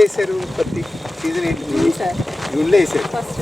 వేసారు ప్రతి సీజన్ ఏంటి? ఫస్ట్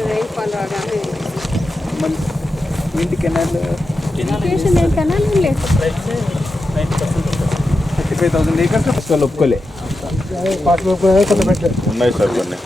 ఇంటి canal? Canal thirty five thousand ఒప్పుకోలే. ఉన్నాయి సార్ కొన్ని.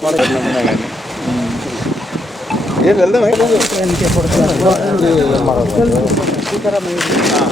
ఏం వెళ్దాం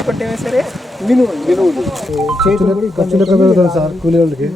పట్టేమే సరే ఖర్చు లెక్క పెరుగుతుంది సార్ కూలీ వాళ్ళకి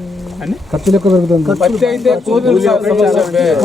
అని? ఖర్చు లెక్క పెరుగుతుంది పత్తి అయితే కూతురు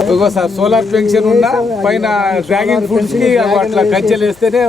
ఇగో సార్ సోలార్ పెన్షన్ ఉన్నా పైన డ్రాగన్ ఫ్రూట్స్కి అట్లా కంచెలు వేస్తేనే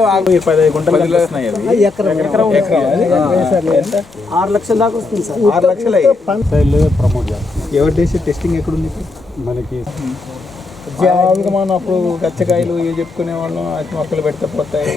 ఆరు లక్షల దాకా వస్తుంది సార్. ఆరు లక్షలు ప్రమోట్ ఎవరు చేసి టెస్టింగ్ ఎక్కడ ఉంది మనకి మామూలుగా మనం అప్పుడు గచ్చకాయలు ఇవి చెప్పుకునే వాళ్ళం అతి మొక్కలు పెడితే పోతాయి.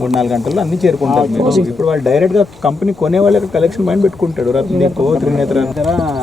మూడు నాలుగు గంటల్లో అన్ని చేరుకుంటారు ఇప్పుడు వాళ్ళు డైరెక్ట్గా కంపెనీ కొనే వాళ్ళకి కలెక్షన్ మైండ్ పెట్టుకుంటాడు రత్నదీపో త్రినేత్ర.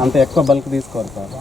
అంత ఎక్కువ బల్క్ తీసుకోరు సార్.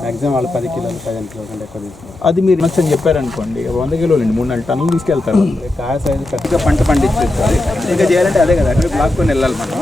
మ్యాక్సిమం వాళ్ళు పది కిలోలు పదిహేను కిలోల కంటే ఎక్కువ తీసుకోరు. అది మీరు నచ్చని చెప్పారనుకోండి వంద కిలోలు అండి మూడు నాలుగు టన్నులు తీసుకెళ్తారు కాయ సైజు ఇంకా పంట పండించేస్తారు ఇంకా చేయాలంటే అదే కదా అటు లాక్కొని వెళ్ళాలి మనం.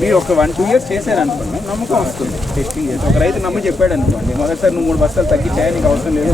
మీరు ఒక వన్ టూ ఇయర్స్ చేశారనుకోండి నమ్మకం వస్తుంది. టెస్టింగ్ చేసి ఒక రైతు నమ్మి చెప్పాడు అనుకోండి మొదటిసారి నువ్వు మూడు బస్తాలు తగ్గించాయి నీకు అవసరం లేదు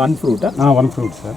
one fruit one fruit sir?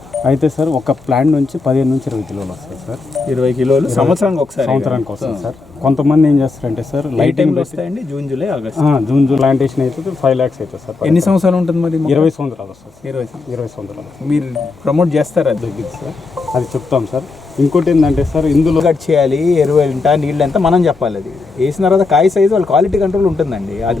అయితే సార్ ఒక ప్లాంట్ నుంచి పదిహేను నుంచి ఇరవై కిలోలు వస్తాయి సార్. ఇరవై కిలోలు సంవత్సరానికి ఒకసారి సంవత్సరానికి వస్తుంది సార్. కొంతమంది ఏం చేస్తారంటే సార్ లైట్ లైటింగ్ టైంలో వస్తాయండి? June July August June June plantation అయితే ఫైవ్ ల్యాక్స్ అవుతుంది సార్ ఎన్ని సంవత్సరాలు ఉంటుంది మరి ఇరవై సంవత్సరాలు వస్తుంది సార్. ఇరవై ఇరవై సంవత్సరాలు మీరు ప్రమోట్ చేస్తారు అది తగ్గింది సార్ అది చెప్తాం సార్. ఇంకోటి ఏంటంటే సార్ ఇందులో కట్ చేయాలి ఎరువు ఎంత నీళ్ళు ఎంత మనం చెప్పాలి అది. వేసిన తర్వాత కాయ సైజు వాళ్ళ క్వాలిటీ కంట్రోల్ ఉంటుందండి. అది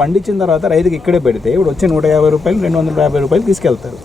పండించిన తర్వాత రైతుకి ఇక్కడే పెడితే ఇప్పుడు వచ్చి నూట యాభై రూపాయలు రెండు వందల యాభై రూపాయలు తీసుకెళ్తారు.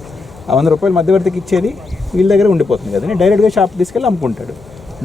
ఆ వంద రూపాయలు మధ్యవర్తికి ఇచ్చేది వీళ్ళ దగ్గర ఉండిపోతుంది కదా డైరెక్ట్గా షాప్ తీసుకెళ్ళి అమ్ముకుంటాడు.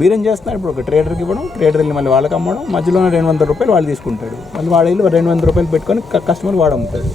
మీరేం చేస్తున్నారు? ఇప్పుడు ఒక ట్రేడర్కి ఇవ్వడం ట్రేడర్ని మళ్ళీ వాళ్ళకి అమ్మడం మధ్యలో రెండు వందల రూపాయలు వాళ్ళు తీసుకుంటాడు. మళ్ళీ వాళ్ళు వెళ్ళి రెండు వందల రూపాయలు పెట్టుకొని కస్టమర్ వాడు అమ్ముతాడు.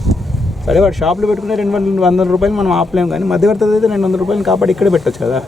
సరే వాడు షాప్లో పెట్టుకునే రెండు వందల వందల రూపాయలు మనం ఆపలేం కానీ మధ్యవర్తి అయితే రెండు వందల రూపాయలు కాబట్టి ఇక్కడే పెట్టచ్చు కదా.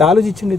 ఆలోచించండి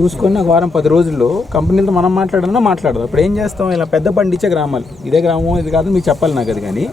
చూసుకొని నాకు వారం పది రోజుల్లో కంపెనీతో మనం మాట్లాడాలన్నా మాట్లాడదాం. ఇప్పుడు ఏం చేస్తాం? ఇలా పెద్ద పండించే గ్రామాలు. ఇదే గ్రామం ఇది కాదు మీకు చెప్పాలి నాకు అది కానీ.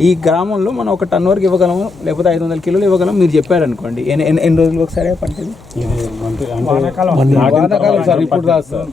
ఈ గ్రామంలో మనం ఒక టన్ వరకు ఇవ్వగలము లేకపోతే ఐదు వందల కిలోలు ఇవ్వగలం మీరు చెప్పారనుకోండి. ఎన్ని ఎన్ని- రోజులు ఒకసారి పంట ఇది? ఇది మంత్రి- అంటే నాటిన సార్ ఇప్పుడు రాదు సార్.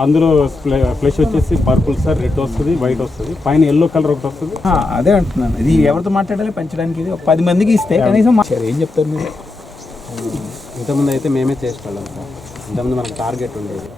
అందులో ఫ్లెష్ వచ్చేసి పర్పుల్ సార్ రెడ్ వస్తుంది వైట్ వస్తుంది. పైన ఎల్లో కలర్ ఒకటి వస్తుంది. అదే అంటున్నాను. ఇది ఎవరితో మాట్లాడాలి? పెంచడానికి ఇది ఒక పది మందికి ఇస్తే కనీసం ఏం చెప్తారు మీరు? ఇంతకుముందు అయితే మేమే చేసుకోలేం సార్. ఇంతకుముందు మనకు టార్గెట్ ఉండేది.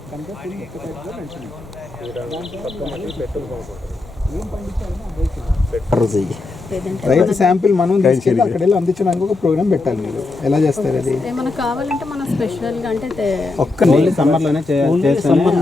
రైతు శాంపిల్ మనం తీసుకెళ్ళి అక్కడ వెళ్ళి అందించడానికి ఒక ప్రోగ్రామ్ పెట్టాలి మీరు. ఎలా చేస్తారు అది? ఏమైనా కావాలంటే మనం స్పెషల్గా అంటే ఒక్క సమ్మర్లోనే చేయాలి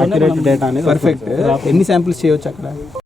అక్యురేట్ డేటా అనేది పర్ఫెక్ట్ ఎన్ని శాంపిల్స్ చేయొచ్చు అక్కడ?